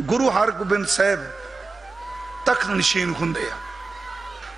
ਗੁਰੂ ਹਰਗੋਬਿੰਦ ਸਾਹਿਬ ਤਖਤ ਨਸ਼ੀਨ ਹੁੰਦੇ ਆ।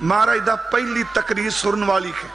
ਮਹਾਰਾਜ ਦਾ ਪਹਿਲੀ ਤਕਰੀਰ ਸੁਣਨ ਵਾਲੀ ਹੈ।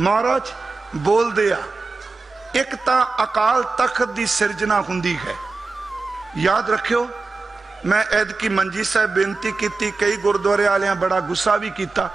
ਮਹਾਰਾਜ ਬੋਲਦੇ ਆ, ਇੱਕ ਤਾਂ ਅਕਾਲ ਤਖਤ ਦੀ ਸਿਰਜਣਾ ਹੁੰਦੀ ਹੈ। ਯਾਦ ਰੱਖਿਓ, ਮੈਂ ਐਦਕੀ ਮੰਜੀ ਸਾਹਿਬ ਬੇਨਤੀ ਕੀਤੀ, ਕਈ ਗੁਰਦੁਆਰੇ ਵਾਲਿਆਂ ਬੜਾ ਗੁੱਸਾ ਵੀ ਕੀਤਾ।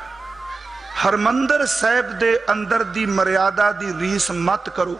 ਹਰਮੰਦਰ ਸਾਹਿਬ ਦੇ ਅੰਦਰ ਦੀ ਮਰਿਆਦਾ ਦੀ ਰੀਸ ਮਤ ਕਰੋ।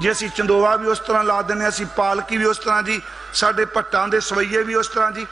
ਜੇ ਅਸੀਂ ਚੰਦੋਵਾ ਵੀ ਉਸ ਤਰ੍ਹਾਂ ਲਾ ਦਿੰਨੇ ਅਸੀਂ ਪਾਲਕੀ ਵੀ ਉਸ ਤਰ੍ਹਾਂ ਜੀ, ਸਾਡੇ ਪੱਟਾਂ ਦੇ ਸਵਈਏ ਵੀ ਉਸ ਤਰ੍ਹਾਂ ਜੀ।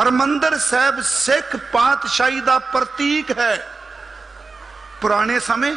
ਹਰਮੰਦਰ ਸਾਹਿਬ ਸਿੱਖ ਪਾਤਸ਼ਾਹੀ ਦਾ ਪ੍ਰਤੀਕ ਹੈ। ਪੁਰਾਣੇ ਸਮੇਂ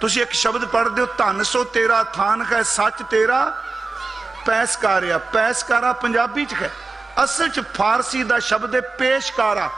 ਤੁਸੀਂ ਇੱਕ ਸ਼ਬਦ ਪੜ੍ਹਦੇ ਹੋ, ਧੰਨ ਸੋ ਤੇਰਾ, ਥਾਨ ਹੈ ਸੱਚ ਤੇਰਾ ਪੈਸਕਾਰਿਆ ਪੈਸਕਾਰਾ ਪੰਜਾਬੀ ਚ ਹੈ। ਅਸਲ ਚ ਫਾਰਸੀ ਦਾ ਸ਼ਬਦ ਹੈ ਪੇਸ਼ਕਾਰਾ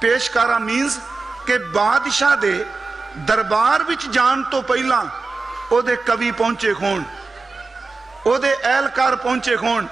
ਪੇਸ਼ਕਾਰਾ ਮੀਨਸ ਕਿ ਬਾਦਸ਼ਾਹ ਦੇ ਦਰਬਾਰ ਵਿੱਚ ਜਾਣ ਤੋਂ ਪਹਿਲਾਂ ਉਹਦੇ ਕਵੀ ਪਹੁੰਚੇ ਹੋਣ, ਉਹਦੇ ਐਲਕਾਰ ਪਹੁੰਚੇ ਹੋਣ।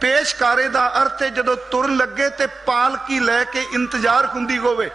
ਪੇਸ਼ਕਾਰੇ ਦਾ ਅਰਥ ਹੈ ਜਦੋਂ ਤੁਰਨ ਲੱਗੇ ਤੇ ਪਾਲਕੀ ਲੈ ਕੇ ਇੰਤਜ਼ਾਰ ਹੁੰਦੀ ਹੋਵੇ।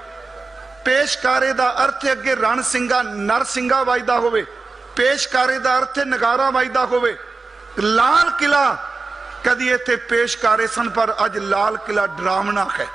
ਪੇਸ਼ਕਾਰੇ ਦਾ ਅਰਥ ਹੈ ਅੱਗੇ ਰਣ ਸਿੰਘਾ, ਨਰ ਸਿੰਘਾ ਵੱਜਦਾ ਹੋਵੇ। ਪੇਸ਼ਕਾਰੇ ਦਾ ਅਰਥ ਹੈ ਨਗਾਰਾ ਵੱਜਦਾ ਹੋਵੇ। ਲਾਲ ਕਿਲਾ ਕਦੀ ਇੱਥੇ ਪੇਸ਼ਕਾਰੇ ਸਨ, ਪਰ ਅੱਜ ਲਾਲ ਕਿਲਾ ਡਰਾਮਣਾ ਹੈ।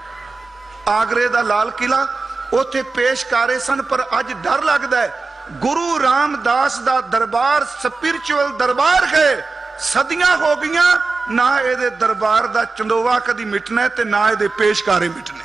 ਆਗਰੇ ਦਾ ਲਾਲ ਕਿਲਾ ਉੱਥੇ ਪੇਸ਼ਕਾਰੇ ਸਨ, ਪਰ ਅੱਜ ਡਰ ਲੱਗਦਾ ਹੈ। ਗੁਰੂ ਰਾਮਦਾਸ ਦਾ ਦਰਬਾਰ ਸਪਿਰਚੁਅਲ ਦਰਬਾਰ ਹੈ। ਸਦੀਆਂ ਹੋ ਗਈਆਂ, ਨਾ ਇਹਦੇ ਦਰਬਾਰ ਦਾ ਚੰਦੋਵਾ ਕਦੀ ਮਿਟਣਾ ਤੇ ਨਾ ਇਹਦੇ ਪੇਸ਼ਕਾਰੇ ਮਿਟਣੇ।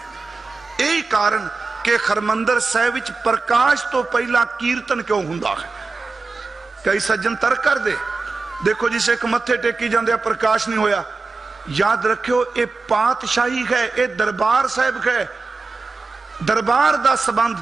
ਇਹੀ ਕਾਰਨ ਕਿ ਹਰਮੰਦਰ ਸਾਹਿਬ ਵਿੱਚ ਪ੍ਰਕਾਸ਼ ਤੋਂ ਪਹਿਲਾਂ ਕੀਰਤਨ ਕਿਉਂ ਹੁੰਦਾ ਹੈ? ਕਈ ਸੱਜਣ ਤਰਕ ਕਰਦੇ, ਦੇਖੋ ਜਿਸ ਸਿੱਖ ਮੱਥੇ ਟੇਕੀ ਜਾਂਦੇ ਆ, ਪ੍ਰਕਾਸ਼ ਨਹੀਂ ਹੋਇਆ। ਯਾਦ ਰੱਖਿਓ, ਇਹ ਪਾਤਸ਼ਾਹੀ ਹੈ, ਇਹ ਦਰਬਾਰ ਸਾਹਿਬ ਹੈ। ਦਰਬਾਰ ਦਾ ਸਬੰਧ,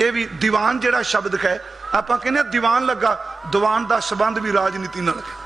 ਇਹ ਵੀ ਦੀਵਾਨ ਜਿਹੜਾ ਸ਼ਬਦ ਹੈ ਆਪਾਂ ਕਹਿੰਦੇ ਦੀਵਾਨ ਲੱਗਾ, ਦੀਵਾਨ ਦਾ ਸਬੰਧ ਵੀ ਰਾਜਨੀਤੀ ਨਾਲ ਹੈ।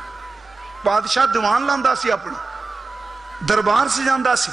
ਬਾਦਸ਼ਾਹ ਦੀਵਾਨ ਲਾਂਦਾ ਸੀ ਆਪਣਾ, ਦਰਬਾਰ ਸਜਾਉਂਦਾ ਸੀ।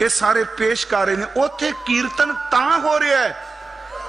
ਇਹ ਸਾਰੇ ਪੇਸ਼ਕਾਰੇ ਨੇ। ਉੱਥੇ ਕੀਰਤਨ ਤਾਂ ਹੋ ਰਿਹਾ ਹੈ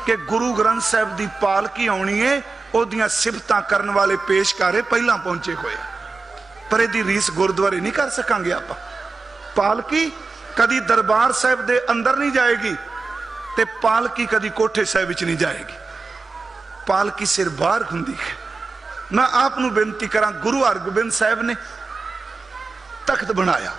ਕਿ ਗੁਰੂ ਗ੍ਰੰਥ ਸਾਹਿਬ ਦੀ ਪਾਲਕੀ ਆਉਣੀ ਏ, ਉਹਦੀਆਂ ਸਿਫਤਾਂ ਕਰਨ ਵਾਲੇ ਪੇਸ਼ਕਾਰੇ ਪਹਿਲਾਂ ਪਹੁੰਚੇ ਹੋਏ ਪਰ ਇਹਦੀ ਰੀਸ ਗੁਰਦੁਆਰੇ ਨਹੀਂ ਕਰ ਸਕਾਂਗੇ ਆਪਾਂ। ਪਾਲਕੀ ਕਦੀ ਦਰਬਾਰ ਸਾਹਿਬ ਦੇ ਅੰਦਰ ਨਹੀਂ ਜਾਏਗੀ ਤੇ ਪਾਲਕੀ ਕਦੀ ਕੋਠੇ ਸਾਹਿਬ ਵਿੱਚ ਨਹੀਂ ਜਾਏਗੀ। ਪਾਲਕੀ ਸਿਰ ਬਾਹਰ ਹੁੰਦੀ ਹੈ? ਮੈਂ ਆਪ ਨੂੰ ਬੇਨਤੀ ਕਰਾਂ, ਗੁਰੂ ਹਰਗੋਬਿੰਦ ਸਾਹਿਬ ਨੇ ਤਖਤ ਬਣਾਇਆ।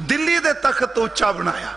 ਦਿੱਲੀ ਦੇ ਤਖਤ ਤੋਂ ਉੱਚਾ ਬਣਾਇਆ।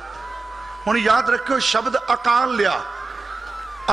ਹੁਣ ਯਾਦ ਰੱਖਿਓ, ਸ਼ਬਦ ਅਕਾਲ ਲਿਆ।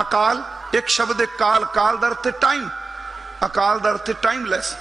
ਅਕਾਲ, ਇੱਕ ਸ਼ਬਦ ਹੈ ਕਾਲ ਕਾਲ ਦਾ ਅਰਥ ਟਾਈਮ ਅਕਾਲ ਦਾ ਅਰਥ ਹੈ ਟਾਈਮਲੈਸ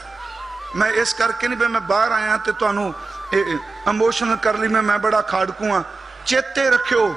ਮੈਂ ਇਸ ਕਰਕੇ ਨਹੀਂ ਮੈਂ ਬਾਹਰ ਆਇਆ ਤੇ ਤੁਹਾਨੂੰ ਇਮੋਸ਼ਨਲ ਕਰ ਲਈ, ਮੈਂ ਮੈਂ ਬੜਾ ਖਾੜਕੂ ਆ ਚੇਤੇ ਰੱਖਿਓ,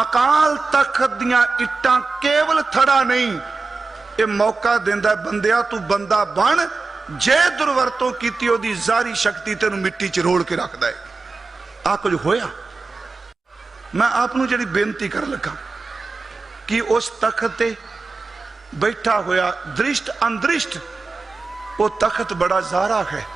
ਅਕਾਲ ਤਖਤ ਦੀਆਂ ਇੱਟਾਂ ਕੇਵਲ ਥੜਾ ਨਹੀਂ ਇਹ ਮੌਕਾ ਦਿੰਦਾ ਬੰਦਿਆ ਤੂੰ ਬੰਦਾ ਬਣ, ਜੇ ਦੁਰਵਰਤੋਂ ਕੀਤੀ ਉਹਦੀ ਜ਼ਾਰੀ ਸ਼ਕਤੀ ਤੈਨੂੰ ਮਿੱਟੀ 'ਚ ਰੋਲ ਕੇ ਰੱਖਦਾ ਹੈ। ਆ ਕੁਝ ਹੋਇਆ? ਮੈਂ ਆਪ ਨੂੰ ਜਿਹੜੀ ਬੇਨਤੀ ਕਰਨ ਲੱਗਾ, ਕਿ ਉਸ ਤਖਤ ਤੇ ਬੈਠਾ ਹੋਇਆ ਦ੍ਰਿਸ਼ਟ ਅੰਦ੍ਰਿਸ਼ਟ, ਉਹ ਤਖਤ ਬੜਾ ਜ਼ਾਰਾ ਹੈ,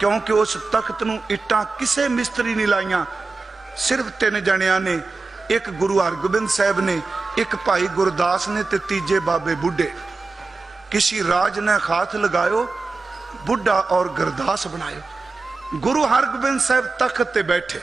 ਕਿਉਂਕਿ ਉਸ ਤਖਤ ਨੂੰ ਇੱਟਾਂ ਕਿਸੇ ਮਿਸਤਰੀ ਨਹੀਂ ਲਾਈਆਂ, ਸਿਰਫ ਤਿੰਨ ਜਣਿਆਂ ਨੇ, ਇੱਕ ਗੁਰੂ ਹਰਗੋਬਿੰਦ ਸਾਹਿਬ ਨੇ ਇੱਕ ਭਾਈ ਗੁਰਦਾਸ ਨੇ ਤੇ ਤੀਜੇ ਬਾਬੇ ਬੁੱਢੇ। ਕਿਸੇ ਰਾਜ ਨੇ ਖਾਤ ਲਗਾਇਓ, ਬੁੱਢਾ ਔਰ ਗੁਰਦਾਸ ਬਣਾਇਓ। ਗੁਰੂ ਹਰਗੋਬਿੰਦ ਸਾਹਿਬ ਤਖਤ ਤੇ ਬੈਠੇ।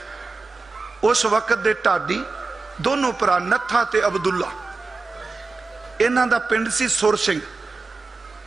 ਉਸ ਵਕਤ ਦੇ ਢਾਡੀ, ਦੋਨੋਂ ਭਰਾ ਨੱਥਾ ਤੇ ਅਬਦੁੱਲਾ। ਇਹਨਾਂ ਦਾ ਪਿੰਡ ਸੀ ਸੁਰ ਸਿੰਘ।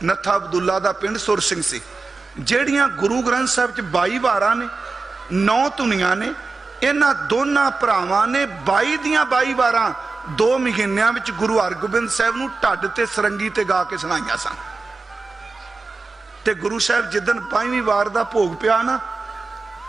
ਨੱਥਾ ਅਬਦੁੱਲਾ ਦਾ ਪਿੰਡ ਸੁਰ ਸਿੰਘ ਸੀ। ਜਿਹੜੀਆਂ ਗੁਰੂ ਗ੍ਰੰਥ ਸਾਹਿਬ ਚ 22 ਵਾਰਾਂ ਨੇ, ਨੌ ਧੁਨੀਆਂ ਨੇ, ਇਹਨਾਂ ਦੋਨਾਂ ਭਰਾਵਾਂ ਨੇ 22 ਦੀਆਂ 22 ਵਾਰਾਂ ਦੋ ਮਹੀਨਿਆਂ ਵਿੱਚ ਗੁਰੂ ਹਰਗੋਬਿੰਦ ਸਾਹਿਬ ਨੂੰ ਢੱਡ ਤੇ ਸਰੰਗੀ ਤੇ ਗਾ ਕੇ ਸੁਣਾਈਆਂ ਸਨ। ਤੇ ਗੁਰੂ ਸਾਹਿਬ ਜਿੱਦਨ 22ਵੀਂ ਵਾਰ ਦਾ ਭੋਗ ਪਿਆ ਨਾ,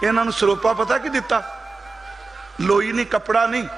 ਇਹਨਾਂ ਨੂੰ ਸਰੋਪਾ ਪਤਾ ਕੀ ਦਿੱਤਾ? ਲੋਈ ਨਹੀਂ ਕਪੜਾ ਨਹੀਂ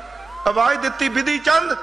ਆਵਾਜ਼ ਦਿੱਤੀ, ਵਿਧੀ ਚੰਦ,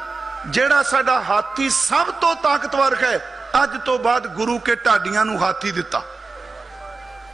ਜਿਹੜਾ ਸਾਡਾ ਹਾਥੀ ਸਭ ਤੋਂ ਤਾਕਤਵਰ ਹੈ, ਅੱਜ ਤੋਂ ਬਾਅਦ ਗੁਰੂ ਕੇ ਢਾਡੀਆਂ ਨੂੰ ਹਾਥੀ ਦਿੱਤਾ।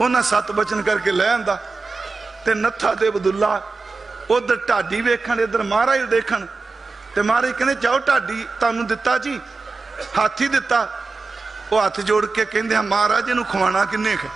ਉਹਨਾਂ ਸਤ ਬਚਨ ਕਰਕੇ ਲੈ ਆਂਦਾ, ਤੇ ਨੱਥਾ ਤੇ ਬਦੁੱਲਾ, ਉਧਰ ਢਾਡੀ ਵੇਖਣ, ਇਧਰ ਮਹਾਰਾਜ ਦੇਖਣ ਤੇ ਮਹਾਰਾਜ ਕਹਿੰਦੇ, ਜਾਓ ਢਾਡੀ, ਤੁਹਾਨੂੰ ਦਿੱਤਾ ਜੀ। ਹਾਥੀ ਦਿੱਤਾ। ਉਹ ਹੱਥ ਜੋੜ ਕੇ ਕਹਿੰਦੇ ਆ, ਮਹਾਰਾਜ, ਇਹਨੂੰ ਖਵਾਣਾ ਕਿੰਨੇ ਹੈ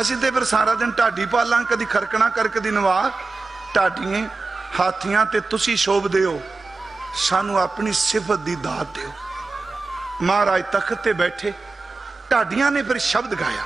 ਅਸੀਂ ਤੇ ਫਿਰ ਸਾਰਾ ਦਿਨ ਢਾਡੀ ਪਾਲਾਂ ਕਦੀ ਖਰਕਣਾ ਕਰ, ਕਦੀ ਨਵਾ। ਢਾਡੀਆਂ ਹਾਥੀਆਂ ਤੇ ਤੁਸੀਂ ਸ਼ੋਭਦੇ ਹੋ ਸਾਨੂੰ ਆਪਣੀ ਸਿਫਤ ਦੀ ਦਾਤ ਦਿਓ। ਮਹਾਰਾਜ ਤਖਤ ਤੇ ਬੈਠੇ। ਢਾਡੀਆਂ ਨੇ ਫਿਰ ਸ਼ਬਦ ਗਾਇਆ।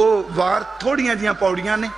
ਉਹ ਵਾਰ ਥੋੜੀਆਂ ਜੀਆਂ ਪੌੜੀਆਂ ਨੇ।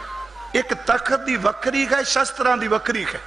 ਇੱਕ ਤਖਤ ਦੀ ਵੱਖਰੀ ਹੈ, ਸ਼ਸਤਰਾਂ ਦੀ ਵੱਖਰੀ ਹੈ।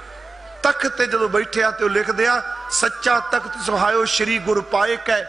ਤਖਤ ਤੇ ਜਦੋਂ ਬੈਠਿਆ ਤੇ ਉਹ ਲਿਖਦੇ ਆ, ਸੱਚਾ ਤਖਤ ਸੁਹਾਇਓ ਸ੍ਰੀ ਗੁਰ ਪਾਏ ਕੈ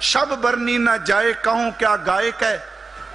ਸ਼ਬ ਬਰਨੀ ਨਾ ਜਾਏ ਕਹੂੰ ਕਿਆ ਗਾਇਕ ਹੈ।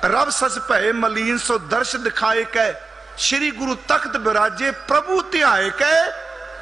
ਰਬ ਸਸ ਭਏ ਮਲੀਨ ਸੋ ਦਰਸ਼ ਦਿਖਾਏ ਕੈ ਸ੍ਰੀ ਗੁਰੂ ਤਖਤ ਬਿਰਾਜੇ ਪ੍ਰਭੂ ਧਿਆਏ ਕੈ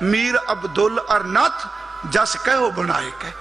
ਮੀਰ ਅਬਦੁਲ ਅਰਨਥ ਜਸ ਕਹਿਓ ਬਣਾਏ ਕੈ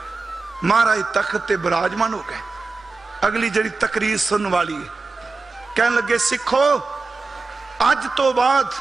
ਮਹਾਰਾਜ ਤਖਤ ਤੇ ਬਿਰਾਜਮਾਨ ਹੋ ਗਏ। ਅਗਲੀ ਜਿਹੜੀ ਤਕਰੀਰ ਸੁਣਨ ਵਾਲੀ ਹੈ, ਕਹਿਣ ਲੱਗੇ, ਸਿੱਖੋ, ਅੱਜ ਤੋਂ ਬਾਅਦ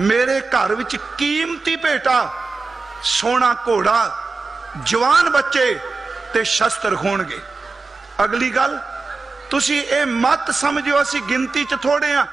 ਮੇਰੇ ਘਰ ਵਿੱਚ ਕੀਮਤੀ ਭੇਟਾ ਸੋਨਾ ਘੋੜਾ, ਜਵਾਨ ਬੱਚੇ ਤੇ ਸ਼ਸਤਰ ਹੋਣਗੇ। ਅਗਲੀ ਗੱਲ, ਤੁਸੀਂ ਇਹ ਮਤ ਸਮਝਿਓ, ਅਸੀਂ ਗਿਣਤੀ 'ਚ ਥੋੜੇ ਆ।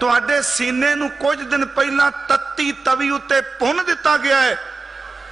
ਤੁਹਾਡੇ ਸੀਨੇ ਨੂੰ ਕੁਝ ਦਿਨ ਪਹਿਲਾਂ ਤੱਤੀ ਤਵੀ ਉੱਤੇ ਭੁੰਨ ਦਿੱਤਾ ਗਿਆ ਹੈ।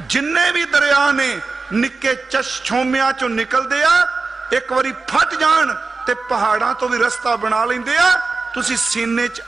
ਜਿੰਨੇ ਵੀ ਦਰਿਆ ਨੇ, ਨਿੱਕੇ ਚਸ਼ਮਿਆਂ ਚੋਂ ਨਿਕਲਦੇ ਆ, ਇੱਕ ਵਾਰੀ ਫਟ ਜਾਣ ਤੇ ਪਹਾੜਾਂ ਤੋਂ ਵੀ ਰਸਤਾ ਬਣਾ ਲੈਂਦੇ ਆ। ਤੁਸੀਂ ਸੀਨੇ 'ਚ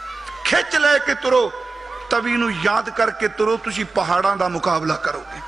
ਖਿੱਚ ਲੈ ਕੇ ਤੁਰੋ। ਤਵੀ ਨੂੰ ਯਾਦ ਕਰਕੇ ਤੁਰੋ, ਤੁਸੀਂ ਪਹਾੜਾਂ ਦਾ ਮੁਕਾਬਲਾ ਕਰੋਗੇ।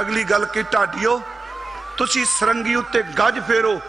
ਅਗਲੀ ਗੱਲ ਕਿ, ਢਾਡੀਓ, ਤੁਸੀਂ ਸਰੰਗੀ ਉੱਤੇ ਗੱਜ ਫੇਰੋ,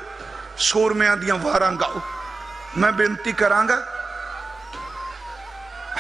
ਸੂਰਮਿਆਂ ਦੀਆਂ ਵਾਰਾਂ ਗਾਓ। ਮੈਂ ਬੇਨਤੀ ਕਰਾਂਗਾ,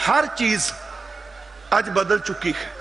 ਹਰ ਚੀਜ਼ ਅੱਜ ਬਦਲ ਚੁੱਕੀ ਹੈ।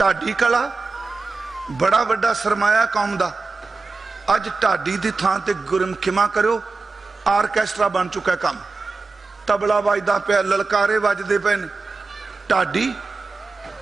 ਢਾਡੀ ਕਲਾ ਬੜਾ ਵੱਡਾ ਸਰਮਾਇਆ ਕੌਮ ਦਾ। ਅੱਜ ਢਾਡੀ ਦੀ ਥਾਂ ਤੇ ਗੁਰਮਖਿਮਾ ਕਰਿਓ, ਆਰਕੈਸਟਰਾ ਬਣ ਚੁੱਕਾ ਕੰਮ। ਤਬਲਾ ਵੱਜਦਾ ਪਿਆ, ਲਲਕਾਰੇ ਵੱਜਦੇ ਪਏ ਨੇ। ਢਾਡੀ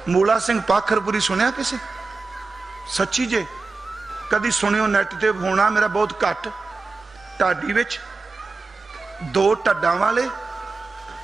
ਮੂਲਾ ਸਿੰਘ ਪਾਖਰਪੁਰੀ ਸੁਣਿਆ ਕਿਸੇ? ਸੱਚੀ ਜੇ, ਕਦੀ ਸੁਣਿਓ ਨੈਟ ਤੇ ਹੋਣਾ ਮੇਰਾ ਬਹੁਤ ਘੱਟ। ਢਾਡੀ ਵਿੱਚ ਦੋ ਢੱਡਾਂ ਵਾਲੇ,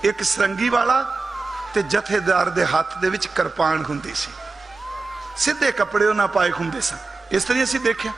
ਇੱਕ ਸਰੰਗੀ ਵਾਲਾ ਤੇ ਜਥੇਦਾਰ ਦੇ ਹੱਥ ਦੇ ਵਿੱਚ ਕਿਰਪਾਨ ਹੁੰਦੀ ਸੀ। ਸਿੱਧੇ ਕੱਪੜੇ ਉਹਨਾਂ ਪਾਏ ਹੁੰਦੇ ਸਨ। ਇਸ ਤਰ੍ਹਾਂ ਅਸੀਂ ਦੇਖਿਆ।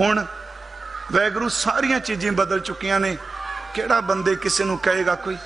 ਹੁਣ ਵੈਗਰੂ ਸਾਰੀਆਂ ਚੀਜ਼ਾਂ ਬਦਲ ਚੁੱਕੀਆਂ ਨੇ। ਕਿਹੜਾ ਬੰਦੇ ਕਿਸੇ ਨੂੰ ਕਹੇਗਾ ਕੋਈ?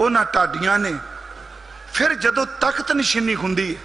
ਉਹਨਾਂ ਢਾਡੀਆਂ ਨੇ ਫਿਰ ਜਦੋਂ ਤਖਤ ਨਿਸ਼ਾਨੀ ਹੁੰਦੀ ਹੈ,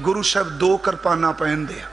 ਗੁਰੂ ਸਾਹਿਬ ਦੋ ਕਿਰਪਾਨਾਂ ਪਹਿਨਦੇ ਆ।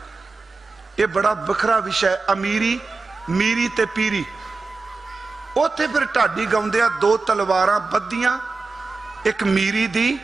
ਇਹ ਬੜਾ ਵੱਖਰਾ ਵਿਸ਼ਾ ਹੈ, ਅਮੀਰੀ, ਮੀਰੀ ਤੇ ਪੀਰੀ। ਉੱਥੇ ਫਿਰ ਢਾਡੀ ਗਾਉਂਦੇ ਆ, ਦੋ ਤਲਵਾਰਾਂ ਬੱਧੀਆਂ, ਇੱਕ ਮੀਰੀ ਦੀ,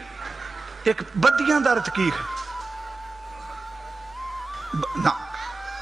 ਇੱਕ ਬੱਦੀਆਂ ਦਾ ਅਰਥ ਕੀ ਹੈ। ਨਾ,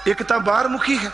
ਇੱਕ ਤਾਂ ਬਾਹਰ ਮੁਖੀ ਹੈ,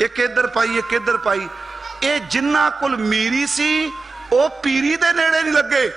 ਇੱਕ ਇੱਧਰ ਪਾਈ, ਇੱਕ ਇੱਧਰ ਪਾਈ। ਇਹ ਜਿੰਨਾ ਕੋਲ ਮੀਰੀ ਸੀ ਉਹ ਪੀਰੀ ਦੇ ਨੇੜੇ ਨਹੀਂ ਲੱਗੇ।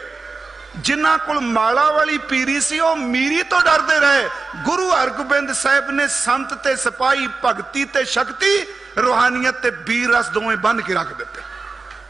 ਜਿਨ੍ਹਾਂ ਕੋਲ ਮਾਲਾ ਵਾਲੀ ਪੀਰੀ ਸੀ, ਉਹ ਮੀਰੀ ਤੋਂ ਡਰਦੇ ਰਹੇ। ਗੁਰੂ ਹਰਗੋਬਿੰਦ ਸਾਹਿਬ ਨੇ ਸੰਤ ਤੇ ਸਿਪਾਹੀ, ਭਗਤੀ ਤੇ ਸ਼ਕਤੀ, ਰੂਹਾਨੀਅਤ ਤੇ ਬੀਰ ਰਸ ਦੋਵੇਂ ਬੰਨ ਕੇ ਰੱਖ ਦਿੱਤੇ।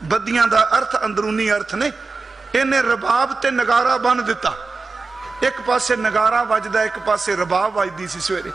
ਬੱਦੀਆਂ ਦਾ ਅਰਥ ਅੰਦਰੂਨੀ ਅਰਥ ਨੇ। ਇਹਨੇ ਰਬਾਬ ਤੇ ਨਗਾਰਾ ਬੰਨ ਦਿੱਤਾ। ਇੱਕ ਪਾਸੇ ਨਗਾਰਾ ਵੱਜਦਾ, ਇੱਕ ਪਾਸੇ ਰਬਾਬ ਵੱਜਦੀ ਸੀ ਸਵੇਰੇ।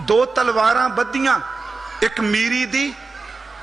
ਦੋ ਤਲਵਾਰਾਂ ਬੱਦੀਆਂ ਇੱਕ ਮੀਰੀ ਦੀ,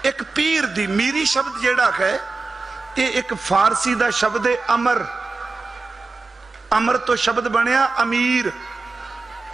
ਇੱਕ ਪੀਰ ਦੀ। ਮੀਰੀ ਸ਼ਬਦ ਜਿਹੜਾ ਹੈ ਇਹ ਇੱਕ ਫਾਰਸੀ ਦਾ ਸ਼ਬਦ ਹੈ ਅਮਰ। ਅਮਰ ਤੋਂ ਸ਼ਬਦ ਬਣਿਆ ਅਮੀਰ।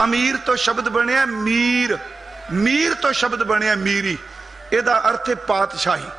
ਅਮੀਰ ਤੋਂ ਸ਼ਬਦ ਬਣਿਆ ਮੀਰ। ਮੀਰ ਤੋਂ ਸ਼ਬਦ ਬਣਿਆ ਮੀਰੀ। ਇਹਦਾ ਅਰਥ ਹੈ ਪਾਤਸ਼ਾਹੀ,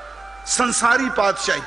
ਸੰਸਾਰੀ ਪਾਤਸ਼ਾਹੀ।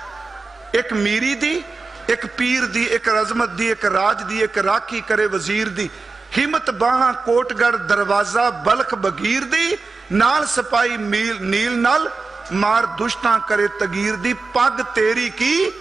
ਇੱਕ ਮੀਰੀ ਦੀ, ਇੱਕ ਪੀਰ ਦੀ, ਇੱਕ ਰਜ਼ਮਤ ਦੀ, ਇੱਕ ਰਾਜ ਦੀ, ਇੱਕ ਰਾਖੀ ਕਰੇ ਵਜ਼ੀਰ ਦੀ। ਹਿੰਮਤ ਬਾਹਾਂ ਕੋਟਗੜ ਦਰਵਾਜ਼ਾ, ਬਲਖ ਬਗੀਰ ਦੀ, ਨਾਲ ਸਿਪਾਈ ਮੀਲ ਨੀਲ ਨਾਲ ਮਾਰ ਦੁਸ਼ਟਾਂ ਕਰੇ ਤਗੀਰ ਦੀ, ਪੱਗ ਤੇਰੀ ਕੀ?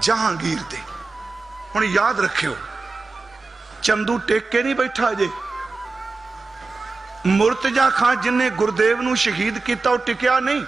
ਜਹਾਂਗੀਰ ਦੀ ਹੁਣ ਯਾਦ ਰੱਖਿਓ, ਚੰਦੂ ਟੇਕ ਕੇ ਨਹੀਂ ਬੈਠਾ ਜੇ ਮੁਰਤਜਾ ਖਾਨ ਜਿਨੇ ਗੁਰਦੇਵ ਨੂੰ ਸ਼ਹੀਦ ਕੀਤਾ, ਉਹ ਟਿਕਿਆ ਨਹੀਂ।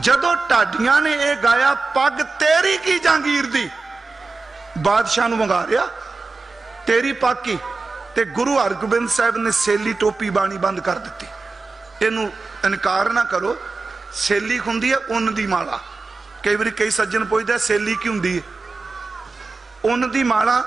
ਜਦੋਂ ਢਾਡੀਆਂ ਨੇ ਇਹ ਗਾਇਆ, ਪੱਗ ਤੇਰੀ ਕੀ ਜਹਾਂਗੀਰ ਦੀ? ਬਾਦਸ਼ਾਹ ਨੂੰ ਮੰਗਾ ਰਿਆ ਤੇਰੀ ਪੱਗ ਕੀ ਤੇ ਗੁਰੂ ਹਰਗੋਬਿੰਦ ਸਾਹਿਬ ਨੇ ਸੇਲੀ ਟੋਪੀ ਬਾਣੀ ਬੰਦ ਕਰ ਦਿੱਤੀ। ਇਹਨੂੰ ਇਨਕਾਰ ਨਾ ਕਰੋ। ਸੇਲੀ ਹੁੰਦੀ ਹੈ, ਉਨ ਦੀ ਮਾਲਾ। ਕਈ ਵਾਰੀ ਕਈ ਸੱਜਣ ਪੁੱਛਦੇ ਸੇਲੀ ਕੀ ਹੁੰਦੀ ਹੈ? ਉਨ ਦੀ ਮਾਲਾ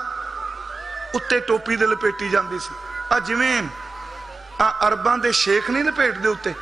ਉੱਤੇ ਟੋਪੀ ਦੇ ਲਪੇਟੀ ਜਾਂਦੀ ਸੀ। ਆ ਜਿਵੇਂ ਆ ਅਰਬਾਂ ਦੇ ਸ਼ੇਖ ਨਹੀਂ ਲਪੇਟਦੇ ਉੱਤੇ?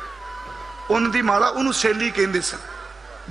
ਉਨ ਦੀ ਮਾਲਾ ਉਹਨੂੰ ਸੇਲੀ ਕਹਿੰਦੇ ਸਨ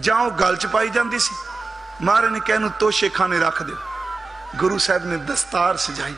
ਜਾਂ ਉਹ ਗਲ ਚ ਪਾਈ ਜਾਂਦੀ ਸੀ। ਮਹਾਰਾਜ ਨੇ ਕਹਿ ਨੂੰ ਤੋਸ਼ੇ ਖਾਨੇ ਰੱਖ ਦਿਓ। ਗੁਰੂ ਸਾਹਿਬ ਨੇ ਦਸਤਾਰ ਸਜਾਈ।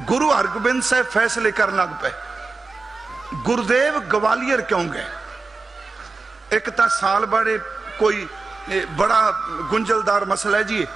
ਗੁਰੂ ਹਰਗੋਬਿੰਦ ਸਾਹਿਬ ਫੈਸਲੇ ਕਰਨ ਲੱਗ ਪਏ। ਗੁਰਦੇਵ ਗਵਾਲੀਅਰ ਕਿਉਂ ਗਏ? ਇੱਕ ਤਾਂ ਸਾਲ ਬਾਰੇ ਕੋਈ ਬੜਾ ਗੁੰਝਲਦਾਰ ਮਸਲਾ ਹੈ ਜੀ।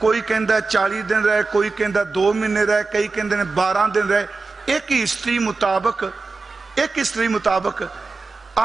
ਕੋਈ ਕਹਿੰਦਾ 40 ਦਿਨ ਰਹਿ, ਕੋਈ ਕਹਿੰਦਾ 2 ਮਹੀਨੇ ਰਹਿ, ਕਈ ਕਹਿੰਦੇ ਨੇ 12 ਦਿਨ ਰਹੇ। ਇੱਕ ਹਿਸਟਰੀ ਮੁਤਾਬਕ, ਇੱਕ ਹਿਸਟਰੀ ਮੁਤਾਬਕ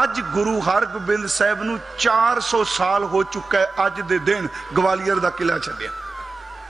ਅੱਜ ਗੁਰੂ ਹਰਗੋਬਿੰਦ ਸਾਹਿਬ ਨੂੰ 400 ਸਾਲ ਹੋ ਚੁੱਕਾ ਹੈ ਅੱਜ ਦੇ ਦਿਨ, ਗਵਾਲੀਅਰ ਦਾ ਕਿਲਾ ਛੱਡਿਆ।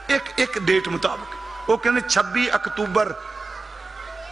ਇੱਕ ਇੱਕ ਡੇਟ ਮੁਤਾਬਕ। ਉਹ ਕਹਿੰਦੇ 26 ਅਕਤੂਬਰ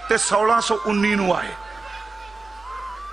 ਤੇ 1619 ਨੂੰ ਆਏ।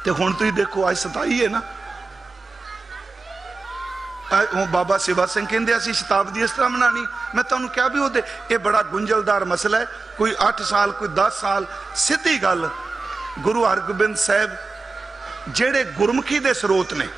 ਤੇ ਹੁਣ ਤੁਸੀਂ ਦੇਖੋ, ਅੱਜ 27 ਹੈ ਨਾ। ਉਹ ਬਾਬਾ ਸੇਵਾ ਸਿੰਘ ਕਹਿੰਦੇ ਅਸੀਂ ਸ਼ਤਾਬਦੀ ਇਸ ਤਰ੍ਹਾਂ ਮਨਾਣੀ ਮੈਂ ਤੁਹਾਨੂੰ ਕਿਹਾ ਵੀ ਉਹਦੇ, ਇਹ ਬੜਾ ਗੁੰਝਲਦਾਰ ਮਸਲਾ ਹੈ। ਕੋਈ 8 ਸਾਲ, ਕੋਈ 10 ਸਾਲ, ਸਿੱਧੀ ਗੱਲ। ਗੁਰੂ ਹਰਗੋਬਿੰਦ ਸਾਹਿਬ ਜਿਹੜੇ ਗੁਰਮੁਖੀ ਦੇ ਸਰੋਤ ਨੇ,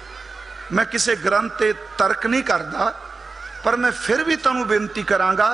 ਮੈਂ ਕਿਸੇ ਗ੍ਰੰਥ ਤੇ ਤਰਕ ਨਹੀਂ ਕਰਦਾ, ਪਰ ਮੈਂ ਫਿਰ ਵੀ ਤੁਹਾਨੂੰ ਬੇਨਤੀ ਕਰਾਂਗਾ,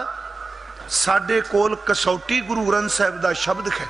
ਸਾਡੇ ਕੋਲ ਕਸੌਟੀ ਗੁਰੂ ਗ੍ਰੰਥ ਸਾਹਿਬ ਦਾ ਸ਼ਬਦ ਹੈ।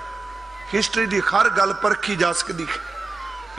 ਹਿਸਟਰੀ ਦੀ ਹਰ ਗੱਲ ਪਰਖੀ ਜਾ ਸਕਦੀ ਹੈ।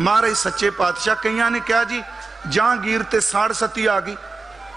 ਮਹਾਰਾਜ ਸੱਚੇ ਪਾਤਸ਼ਾਹ ਕਈਆਂ ਨੇ ਕਿਹਾ ਜੀ ਜਹਾਂਗੀਰ ਤੇ ਸਾੜ ਸਤੀ ਆ ਗਈ।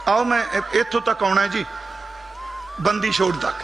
ਆਓ ਮੈਂ ਇੱਥੋਂ ਤੱਕ ਆਉਣਾ ਜੀ। ਬੰਦੀ ਛੋੜ ਤੱਕ।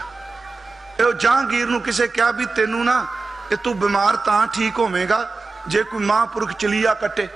ਇਹ ਜਹਾਂਗੀਰ ਨੂੰ ਕਿਸੇ ਕਿਹਾ ਵੀ ਤੈਨੂੰ ਨਾ, ਇਹ ਤੂੰ ਬਿਮਾਰ ਤਾਂ ਠੀਕ ਹੋਵੇਂਗਾ, ਜੇ ਕੋਈ ਮਹਾਂਪੁਰਖ ਚਲੀਆ ਕੱਟੇ,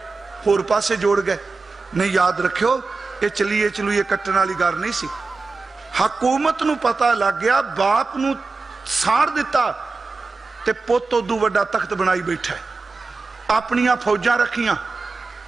ਹੋਰ ਪਾਸੇ ਜੋੜ ਗਏ। ਨਹੀਂ, ਯਾਦ ਰੱਖਿਓ, ਇਹ ਚਲੀਏ ਚਲੂਏ ਕੱਟਣ ਵਾਲੀ ਗੱਲ ਨਹੀਂ ਸੀ। ਹਕੂਮਤ ਨੂੰ ਪਤਾ ਲੱਗ ਗਿਆ, ਬਾਪ ਨੂੰ ਸਾੜ ਦਿੱਤਾ ਤੇ ਪੁੱਤ ਉਦੋਂ ਵੱਡਾ ਤਖਤ ਬਣਾਈ ਬੈਠਾ ਆਪਣੀਆਂ ਫੌਜਾਂ ਰੱਖੀਆਂ।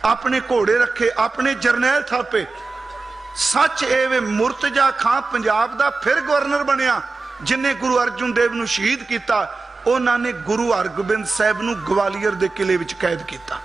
ਆਪਣੇ ਘੋੜੇ ਰੱਖੇ, ਆਪਣੇ ਜਰਨੈਲ ਥਾਪੇ। ਸੱਚ ਏਵੇਂ ਵੇ ਮੁਰਤਜਾ ਖਾਂ ਪੰਜਾਬ ਦਾ ਫਿਰ ਗਵਰਨਰ ਬਣਿਆ, ਜਿਨੇ ਗੁਰੂ ਅਰਜਨ ਦੇਵ ਨੂੰ ਸ਼ਹੀਦ ਕੀਤਾ, ਉਹਨਾਂ ਨੇ ਗੁਰੂ ਹਰਗੋਬਿੰਦ ਸਾਹਿਬ ਨੂੰ ਗਵਾਲੀਅਰ ਦੇ ਕਿਲੇ ਵਿੱਚ ਕੈਦ ਕੀਤਾ।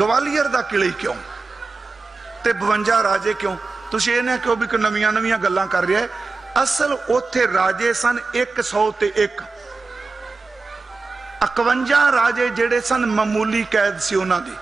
ਗਵਾਲੀਅਰ ਦਾ ਕਿਲੇ ਕਿਉਂ? ਤੇ 52 ਰਾਜੇ ਕਿਉਂ? ਤੁਸੀਂ ਇਹ ਨਾ ਕਿਉਂ ਵੀ ਕਿ ਨਵੀਆਂ ਨਵੀਆਂ ਗੱਲਾਂ ਕਰ ਰਿਹਾ ਅਸਲ ਉੱਥੇ ਰਾਜੇ ਸਨ 100 ਤੇ 1 51 ਰਾਜੇ ਜਿਹੜੇ ਸਨ, ਮਾਮੂਲੀ ਕੈਦ ਸੀ ਉਹਨਾਂ ਦੀ।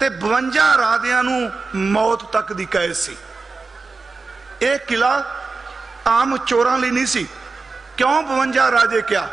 ਤੇ 52 ਰਾਜਿਆਂ ਨੂੰ ਮੌਤ ਤੱਕ ਦੀ ਕੈਦ ਸੀ। ਇਹ ਕਿਲਾ ਆਮ ਚੋਰਾਂ ਲਈ ਨਹੀਂ ਸੀ। ਕਿਉਂ 52 ਰਾਜੇ ਕਿਹਾ?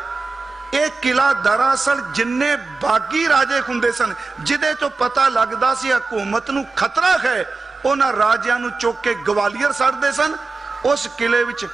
ਇਹ ਕਿਲਾ ਦਰਅਸਲ ਜਿੰਨੇ ਬਾਗੀ ਰਾਜੇ ਹੁੰਦੇ ਸਨ, ਜਿਹਦੇ ਤੋਂ ਪਤਾ ਲੱਗਦਾ ਸੀ ਹਕੂਮਤ ਨੂੰ ਖਤਰਾ ਹੈ, ਉਹਨਾਂ ਰਾਜਿਆਂ ਨੂੰ ਚੁੱਕ ਕੇ ਗਵਾਲੀਅਰ ਸੜਦੇ ਸਨ। ਉਸ ਕਿਲੇ ਵਿੱਚ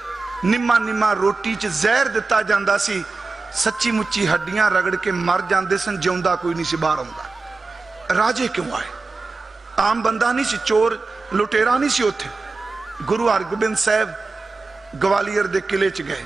ਨਿੰਮਾ ਨਿੰਮਾ ਰੋਟੀ 'ਚ ਜ਼ਹਿਰ ਦਿੱਤਾ ਜਾਂਦਾ ਸੀ। ਸੱਚੀ ਮੁੱਚੀ ਹੱਡੀਆਂ ਰਗੜ ਕੇ ਮਰ ਜਾਂਦੇ ਸਨ, ਜਿਉਂਦਾ ਕੋਈ ਨਹੀਂ ਸੀ, ਬਾਹਰ ਆਉਂਦਾ। ਰਾਜੇ ਕਿਉਂ ਆਏ? ਆਮ ਬੰਦਾ ਨਹੀਂ ਸੀ, ਚੋਰ ਲੁਟੇਰਾ ਨਹੀਂ ਸੀ ਉੱਥੇ। ਗੁਰੂ ਹਰਗੋਬਿੰਦ ਸਾਹਿਬ ਗਵਾਲੀਅਰ ਦੇ ਕਿਲੇ 'ਚ ਗਏ।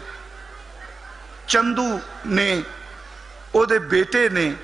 ਚੰਦੂ ਨੇ, ਉਹਦੇ ਬੇਟੇ ਨੇ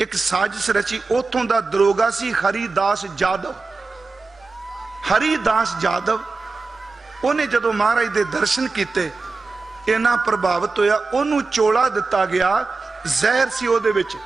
ਇੱਕ ਸਾਜ਼ਿਸ਼ ਰਚੀ, ਉਥੋਂ ਦਾ ਦਰੋਗਾ ਸੀ ਹਰੀਦਾਸ ਜਾਦਵ। ਹਰੀਦਾਸ ਜਾਦਵ, ਉਹਨੇ ਜਦੋਂ ਮਹਾਰਾਜ ਦੇ ਦਰਸ਼ਨ ਕੀਤੇ, ਇੰਨਾ ਪ੍ਰਭਾਵਿਤ ਹੋਇਆ, ਉਹਨੂੰ ਚੋਲਾ ਦਿੱਤਾ ਗਿਆ ਜ਼ਹਿਰ ਸੀ ਉਹਦੇ ਵਿੱਚ।